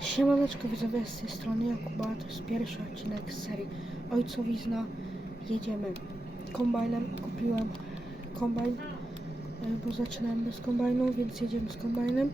Siemaneczko widzowie z tej strony Jakuba, to jest pierwszy odcinek z serii Ojcowizna. Jedziemy kombajnem, kupiłem kombajn, e, bo zaczynałem bez kombajnu, więc jedziemy z kombajnem.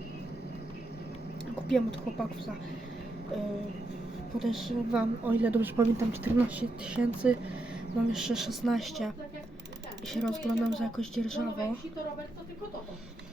Kupiłem od chłopaków za, e, podejrzewam, o ile dobrze pamiętam, 14 tysięcy, mam jeszcze 16 i się rozglądam za jakąś dzierżawą.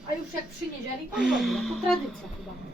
A już jak przy niedzieli, to w ogóle. To tradycja chyba.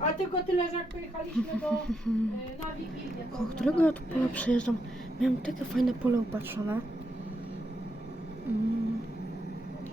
A tylko tyle, że jak pojechaliśmy do, y, na Wigilię, to... Koło którego ja tu pola przejeżdżam? Miałem takie fajne pole upatrzone. Mm,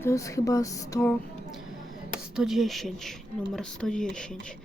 To jest chyba 100, 110, numer 110.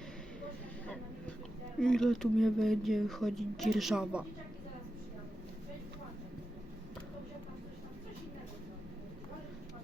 Ile tu mnie będzie chodzić dzierżawa?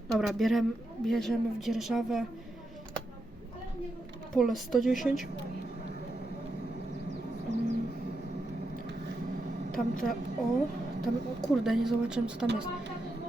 Dobra, bierem, bierzemy w dzierżawę pole 110. Mm. Tamte, o, tam, o kurde, nie zobaczyłem co tam jest,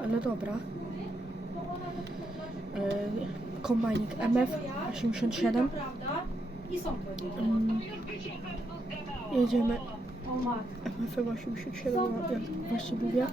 ale dobra. E, kombajnik MF 87. Prawda? I są to Mm, jedziemy O matko. MF 87, jak właśnie mówię.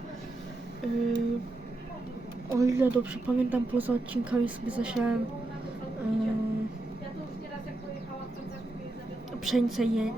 Y, o ile dobrze pamiętam, poza odcinkami sobie zasiałem y, Ja to już nieraz jak pojechałam, to zakupię pszenicę i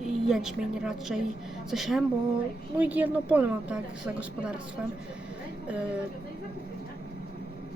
jęczmień raczej zasiałem, bo no jedno pole mam tak za gospodarstwem.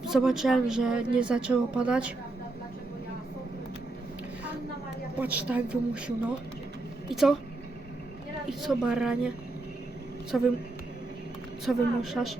Y, zobaczyłem, że nie zaczęło padać. Patrz tak wymusił, no. I co? I co baranie? Co wy... Co wymuszasz?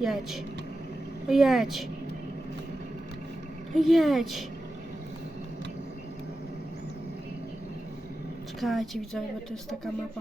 Jedź. No jedź. No jedź. Czekajcie widzowie, bo to jest taka mapa.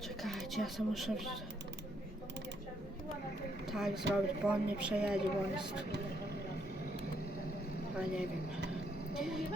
Czekajcie, ja sobie muszę... Tak zrobić, bo on nie przejedzie, bo on jest... A nie wiem.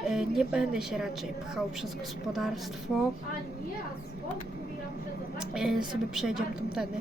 E, Nie będę się raczej pchał przez gospodarstwo. A nie, a skąd? Mówiłam, że zobaczę. E, Sobie przejdziemy tamtędy.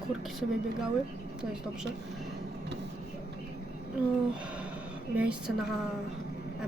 Kurki sobie biegały, to jest dobrze. No, miejsce na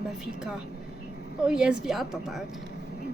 MFika. O, jest wiata, tak.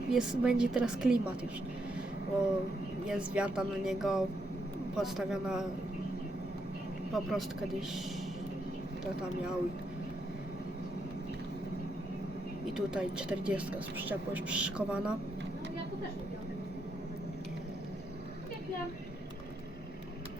Jest, będzie teraz klimat już. Bo jest wiata na niego postawiona po prostu kiedyś tata miał. I, tutaj 40 z przyczepą już przyszykowana.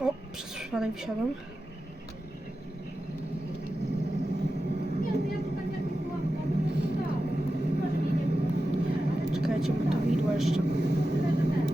No O, przez przypadek wsiadłem. Nie, no ja to tak jak byłam w domu, to tak. Chyba, że mnie nie było. Nie, ale Czekajcie, bo to widło jeszcze. tyle, że ten,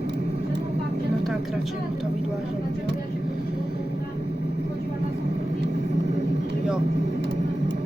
że no babcia... No tak, raczej mu to widła, że Dlaczego lubią. ja się chodziło, bo ona chodziła na są Jo,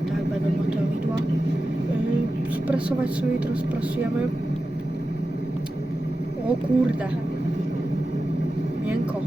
tak, będą motowidła. Yy, sprasować sobie to rozprasujemy. O kurde. Miękko.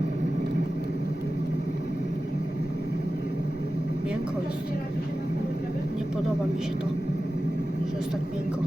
Miękko jest. Nie podoba mi się to, że jest tak miękko.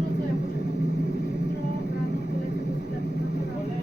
No to ja poczekam. Jutro rano polecę do sklepu na kanale.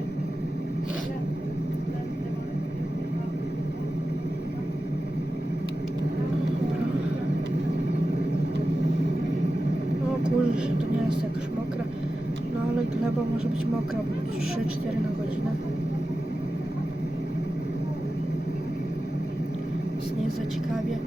No kurde, się to nie jest jakoś mokre. No ale gleba może być mokra, bo 3-4 na godzinę. Jest nie za ciekawie.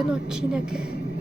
Ten odcinek.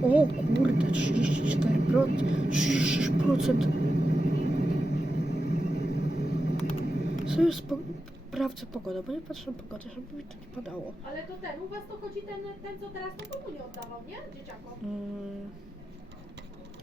O kurde, 34%. 36%. Co jest po... Sprawdzę pogodę, bo nie patrzę na pogodę, żeby mi to nie padało. Ale to ten, u was to chodzi ten, ten co teraz to komu nie oddawał, nie? Dzieciakom. Mm,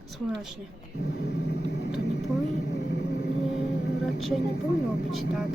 słonecznie. To nie powinno, raczej nie powinno być tak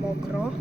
mokro.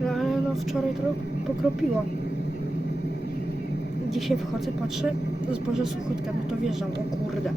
No ale no wczoraj to pokropiło. Dzisiaj wchodzę, patrzę, zboże suchutkę, no to wjeżdżam, o kurde.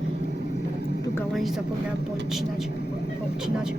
Tu gałęź zapomniałem poodcinać, poobcinać.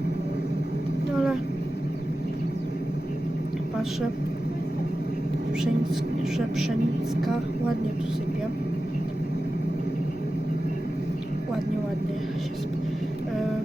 No ale patrzę, że pszenicka ładnie tu sypie. Ładnie, ładnie się sp... E,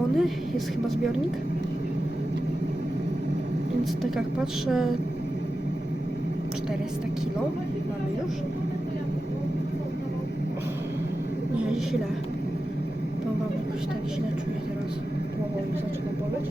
strony jest chyba zbiornik. Więc tak jak patrzę, 400 kilo mamy już. Nie, źle. To wam jakoś tak źle czuję teraz. Głową mi zaczyna boleć.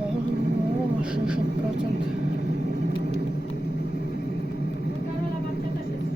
O, no, 60%. Karola babcia też jest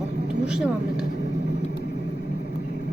O, tu już nie mamy tak.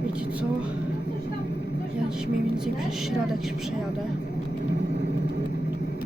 Wiecie co? Coś tam, coś Ja tam. dziś mniej więcej przez przejadę.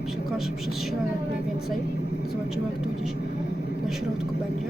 Przekoszę przez środek mniej więcej. Zobaczymy jak tu gdzieś na środku będzie.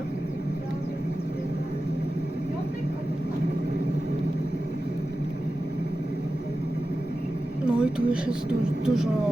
No i tu już jest du dużo,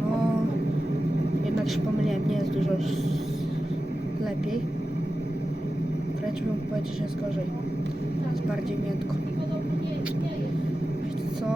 no jednak się pomyliłem, nie jest dużo lepiej. Wręcz bym powiedział, że jest gorzej. Jest bardziej miętko. Co?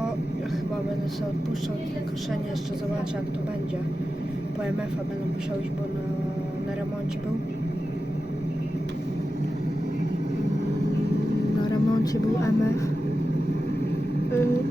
Ja chyba będę sobie odpuszczał to koszenie, jeszcze zobaczę jak to będzie. Po MF-a będę musiał iść, bo na, na remoncie był. Na remoncie był MF.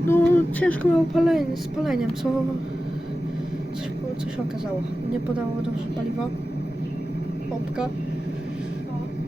No, ciężko miał palenie, z paleniem, co, coś, co się okazało. Nie podało dobrze paliwa. Pompka.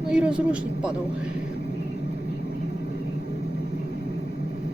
No i rozrusznik padał.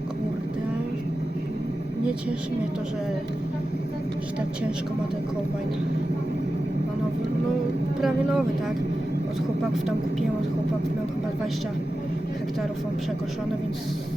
Kurde. Nie cieszy mnie to, że, że tak ciężko ma ten kombajn. No, nowy, no prawie nowy, tak? Od chłopaków tam kupiłem, od chłopaków miał chyba 20 hektarów on przekoszony, więc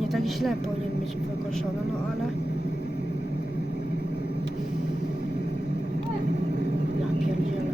nie tak źle powinien mieć wykoszone, no ale... Ja pierdzielę.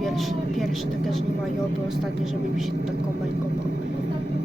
Pierwszy, pierwsze takie żniwa i oby ostatnie, żeby mi się tak kombajn kopał.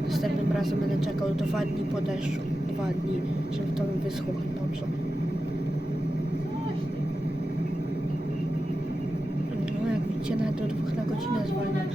Następnym razem będę czekał dwa dni po deszczu. Dwa dni, żeby to wyschło dobrze. No jak widzicie, nawet do dwóch na godzinę zwalniam.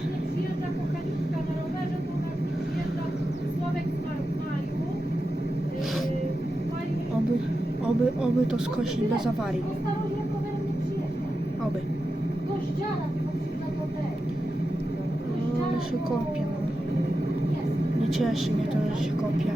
Oby, oby, oby to skosić bez awarii. Oby. No ale się kopie, no. Nie cieszy mnie to, że się kopie.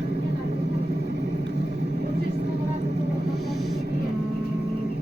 Bo przecież samochody to można włączyć. Mm,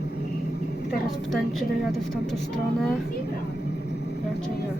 Teraz pytanie, czy dojadę w tamtą stronę? Raczej nie.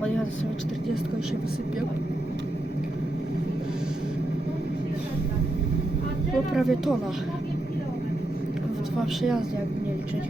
Podjadę sobie 40 i się wysypię. Było prawie tona. W dwa przejazdy, jakby nie liczyć.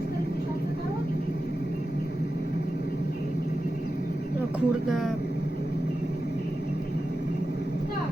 No kurde,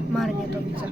Marnie to widzę.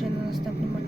Wiem, jak to było,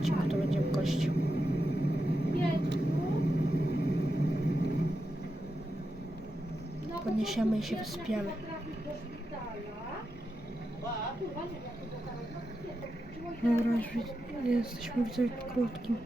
Karol, no, nie, to wróciło i Dobra, widzę, jesteśmy widzę w krótkim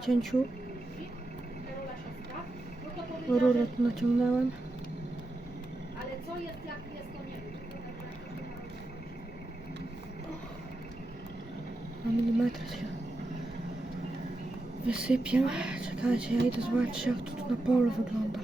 cięciu. No to Rurę naciągnąłem. Ale co jest, jak jest, to nie wiem. To tak jak to Na milimetr się wysypię. Czekajcie, ja idę zobaczyć jak to tu na polu wygląda.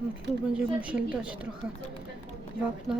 No tu będziemy musieli dać trochę. Wapna.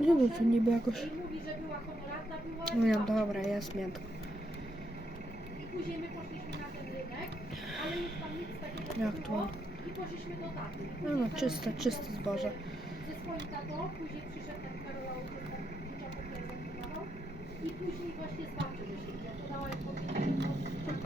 Nie no, to poszedł niby jakoś... No ja, dobra, jest. I później my poszliśmy Jak i taty. No, no czyste, czyste zboże.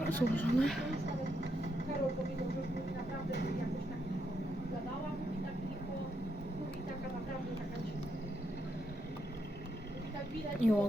I Złożone.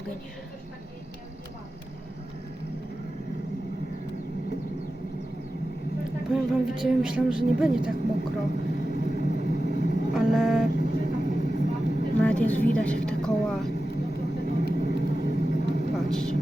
to już powiem wam, wiecie, myślałam, że nie będzie tak mokro. Ale nawet jest widać, jak te koła. Patrzcie.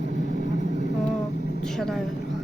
O, siadają trochę.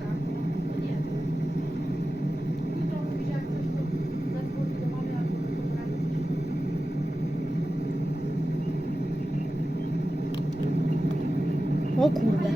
O kurde.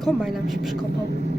Kombaj nam się przykopał.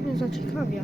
To nie zaciekawia.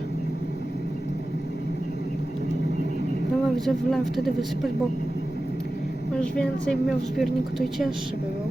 No widzę, wolałem wtedy wysypać, bo już więcej miał w zbiorniku, to i cięższy by był.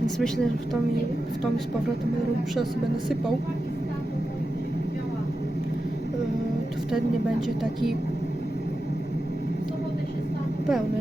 Więc myślę, że w tą, i- w tą i z powrotem będę i będę sypał. Yy, to wtedy nie będzie taki pełny.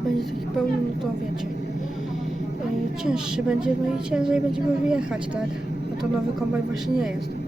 Będzie taki pełny, no to wiecie. Yy, cięższy będzie, no i ciężej będziemy wyjechać, tak? A to nowy kombaj właśnie nie jest.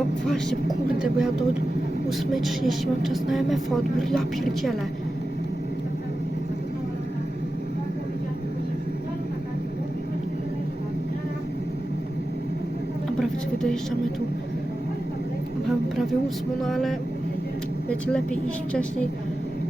O, właśnie, kurde, bo ja do 8.30 mam czas na MF odbiór, ja pierdzielę. Dobra, więc dojeżdżamy tu. Mam prawie ósmą, no ale wiecie, lepiej iść wcześniej,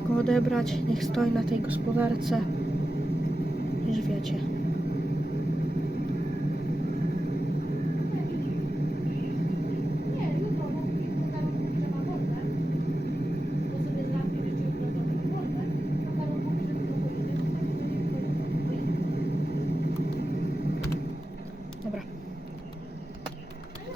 go odebrać, niech stoi na tej gospodarce, niż wiecie.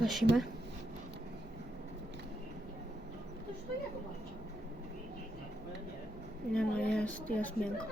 Gasimy. Nie no, jest, jest miękko.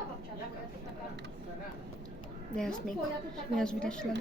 Jest miękko. Jest widać ślad.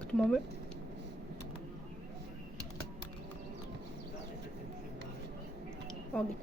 Kto mamy? Ogień.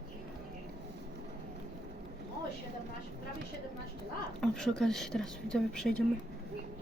O, 17, prawie 17 lat. A przy okazji teraz widzowie przejdziemy.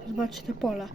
Zobaczcie te pola,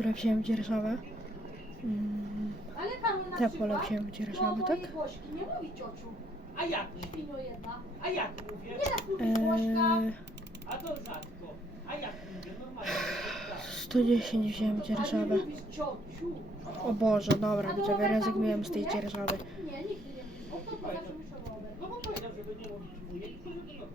które wziąłem w dzierżawę. Mm, Ale Karol na Te pole wziąłem w dzierżawę, tak? mojej Głośki nie mówi ciociu, A jak? świnio jedna. A jak mówię? Nieraz mówi Głośka. Eee, A to rzadko. A jak mówię? Normalnie. tak. 110 wziąłem dzierżawę. mówisz. O Boże, dobra, widzowie, rezygnujemy z tej dzierżawy. Nie, nigdy nie mówisz. O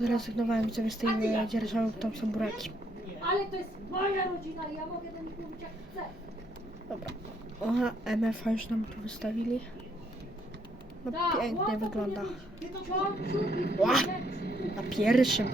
No. Zrezygnowałem widzowie z tej dzierżawy, bo tam są buraki. Ale to jest moja rodzina i ja mogę do nich mówić jak chcę. Dobra. Aha, MF już nam tu wystawili. No Tak, pięknie wygląda. Ła! Na pierwszym.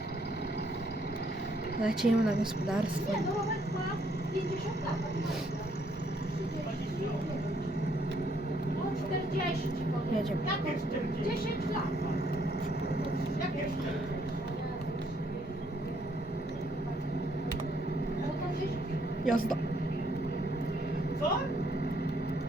Lecimy na gospodarstwo. Nie, no Robert ma 50 lat, a ty masz ile? 30. No 40 powiem. Jedziemy. Jak to 10 lat. Jak jest? No to 10. Jazda. Co?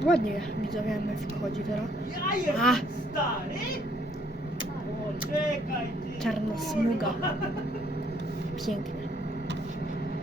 Ładnie widzowie MF wchodzi teraz. Ja jestem A. stary? O, czekaj ty. Czarna smuga. Pięknie.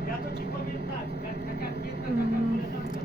Ja to ci powiem tak, tak jak jedna taka Mm. koleżanka.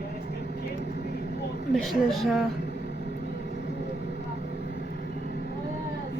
Ja jestem piękny i młody. Myślę, że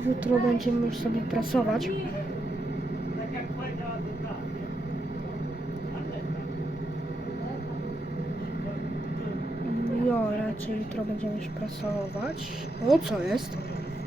jutro będziemy już sobie prasować. Tak jak powiedziała to tak. Ale tak. Raczej jutro będziemy już prasować. O, co jest?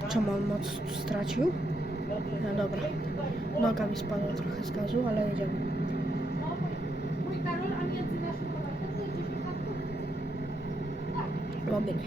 Czemu on moc stracił? No dobra. Noga mi spadła trochę z gazu, ale jedziemy. Mój Karol, a między naszym Robertem to jest 10 lat. Ogień.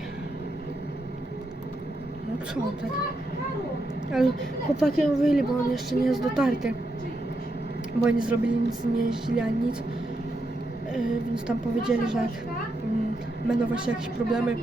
No co on tak? Ale chłopaki mówili, bo on jeszcze nie jest dotarty. Czyli Bo nie zrobili nic, nie jeździli ani nic. Yy, więc tam powiedzieli, że jak będą właśnie jakieś problemy,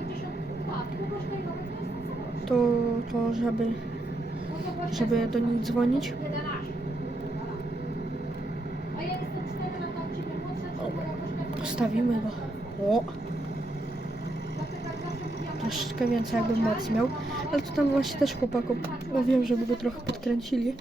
to, to żeby, żeby do nich dzwonić. Postawimy go. O, troszeczkę więcej jakby moc miał, ale to tam właśnie też chłopakom mówiłem, żeby go trochę podkręcili.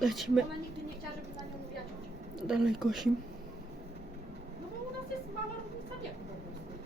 Lecimy Ona nigdy nie chciała, żeby na nią mówiła ciocia. dalej kosim. No bo u nas jest mała różnica wieku po prostu.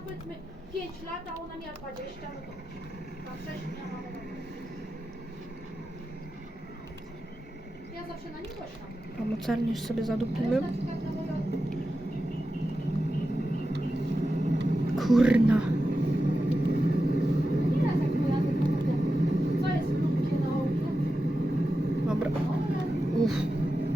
Miałam powiedzmy 5 lat, a ona miała 20, no to tam 6 miała mama. Ja zawsze na nie głośno. A mocarnię sobie zadupimy. Kurna.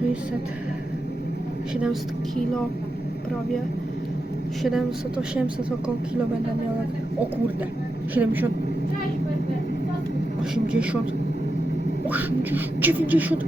600, 700 kilo prawie. 700, 800 około kilo będę miał. O kurde, 70, 80, 80, 90.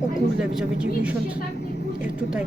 O kurde, widzowie, 90. Jak e, tutaj.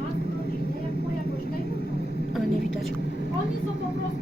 Ale nie widać.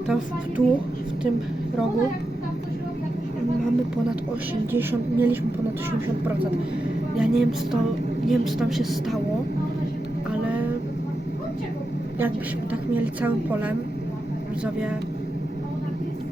Tam w, tu, w tym rogu mamy ponad 80, mieliśmy ponad 80%. Ja nie wiem, co to, nie wiem, co tam się stało, ale jakbyśmy tak mieli całym polem, widzowie,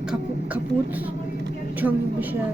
kapu, kaput, ciągnik by się,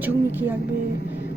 ciągniki jakby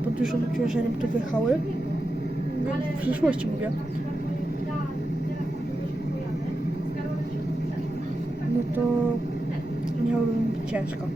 pod dużym obciążeniem tu wjechały. No, w przyszłości mówię. No to miałoby mi ciężko.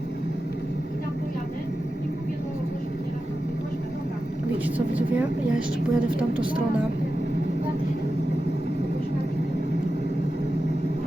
I tam pojadę i mówię do Gośki nieraz, Gośka, dobra. Wiecie co widzowie, ja jeszcze pojadę w tamtą stronę,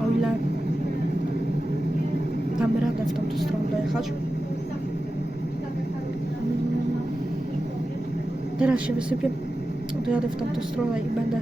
o ile damy radę w tamtą stronę dojechać. Teraz się wysypię, dojadę w tamtą stronę i będę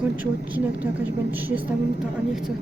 kończył odcinek, to jakaś będzie 30 minuta, a nie chcę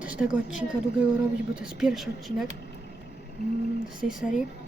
też tego odcinka długiego robić, bo to jest pierwszy odcinek mm, z tej serii.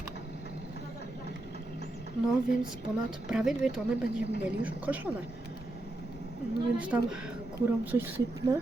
No więc ponad prawie dwie tony będziemy mieli już ukoszone. No więc tam kurą coś sypnę.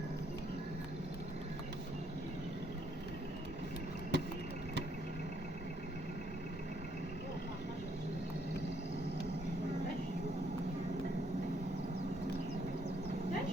Też?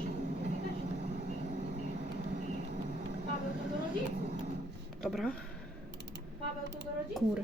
Też? Paweł to do rodziców. Dobra, Paweł to do rodziców. kury.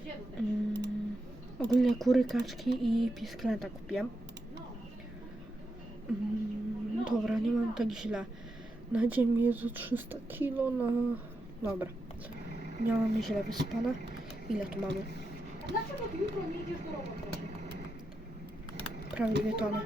Gdzie to też? Mm, ogólnie kury, kaczki i pisklęta kupiłem. Mm, dobra, nie mam tak źle. Na dzień jest 300 kilo na... Dobra. Nie mamy źle wyspane. Ile tu mamy? Dlaczego ty jutro nie idziesz do roboty? Prawie dwie tony.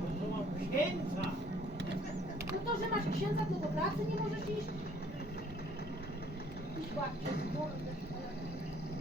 No to mam księdza. No to, że masz księdza, to do pracy nie możesz iść?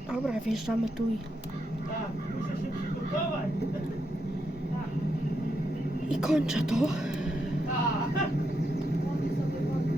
Dobra, wjeżdżamy tu i, Tak, muszę się przygotować. Tak, i kończę to. tak. Oni sobie wolne.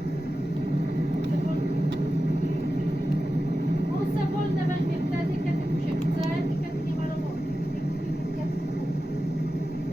Se wolne. On se wolne weźmie wtedy, kiedy mu się chce i kiedy nie ma roboty.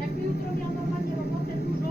Jakby jutro miał normalnie robotę dużą,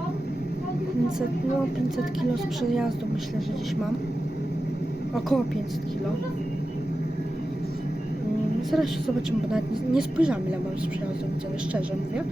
to on jutro 500, pojechał no jeszcze 500 na kilo z jeden. przejazdu myślę, że gdzieś mam. Około 500 kilo. Mm, Zaraz się zobaczymy, bo nawet nie, nie spojrzałem ile mam z przejazdu, widzowie, szczerze mówię.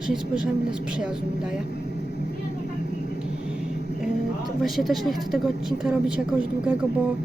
Że nie spojrzałem ile z przejazdu mi daje. Yy, właśnie też nie chcę tego odcinka robić jakoś długiego, bo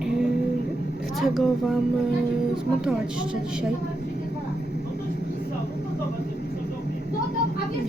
yy, chcę go wam yy, zmontować jeszcze dzisiaj.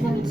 Więc-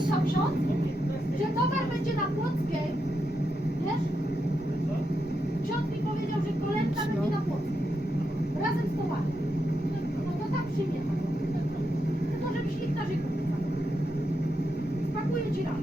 Że towar będzie na Płockiej. Wiesz? Ksiądz mi powiedział, że kolęda No. będzie na Płockiej. Razem z towarem. No to tak przyjmie. Tylko żebyś nikt na żyku nie zabrał. Spakuję ci rano.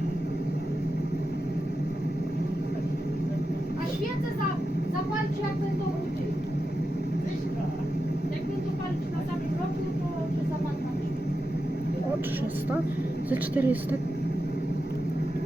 A świece za, zapalcie jak będą. Zyśka. Jak będą palić na samym roku, to się zapali na świecie. O 300, za 400,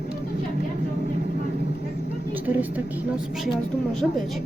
No to ja wiem, że on jak ma... Jak pewnie 400 kilo z przyjazdu może być.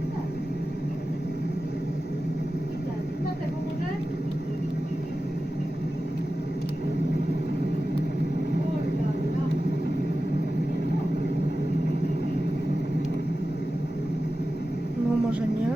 No może nie.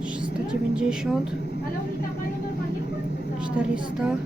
390, Ale oni tam mają normalnie płatne za... 400.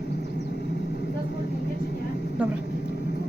Za zwolnienie, czy nie? Dobra, Co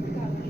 ty gadasz?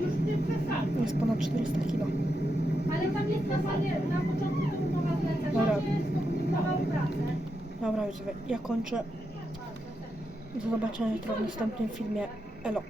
Już nie przesadzaj. jest ponad 400 kilo. Ale tam jest napisane na początku to umowa zlecenia, Dobra. że jest to umowa o pracę. Dobra, widzowie, ja kończę. Do zobaczenia jutro w następnym filmie. Elo.